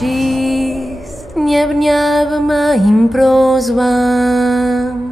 wsi nie wniawa moim prozwam.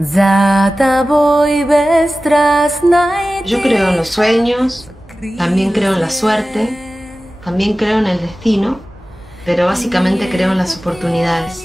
Za тобой безстрастной Yo creo en los sueños, también creo en la suerte, también creo en el destino, pero básicamente creo en las oportunidades.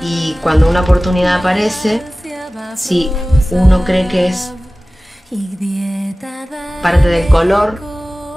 Y cuando una oportunidad aparece, si uno cree que es parte del color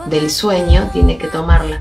del sueño tiene que tomarla.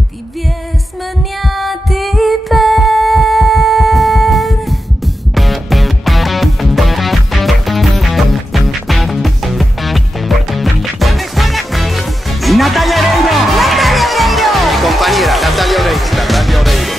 Natalia Oreiro. Natalia Oreiro. Mi compañera Natalia Oreiro. Natalia Oreiro.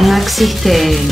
No existe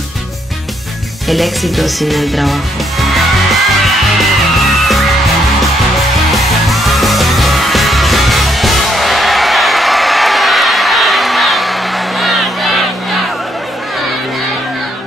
el éxito sin el trabajo.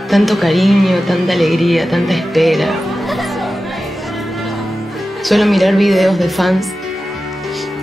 Tanto cariño, tanta alegría, tanta espera. Suelo mirar videos de fans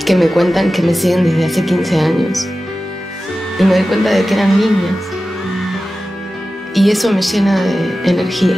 que me cuentan que me siguen desde hace 15 años. Y me doy cuenta de que eran niñas. Y eso me llena de energía.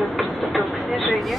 идет поступок снижения.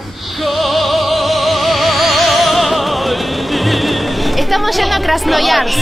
Estamos yendo a Krasnoyarsk.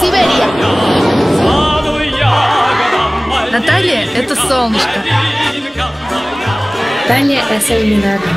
Сибирия. Наталья – это солнышко. Таня – это Эльминада.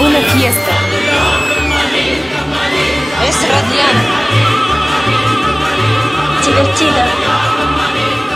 Una fiesta. Es radiante. Divertida.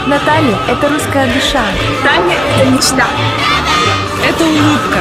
Наталья – это русская душа. Таня – это мечта. Это улыбка.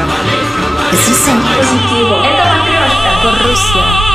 Здесь они позитива. Это матрешка. Руссия.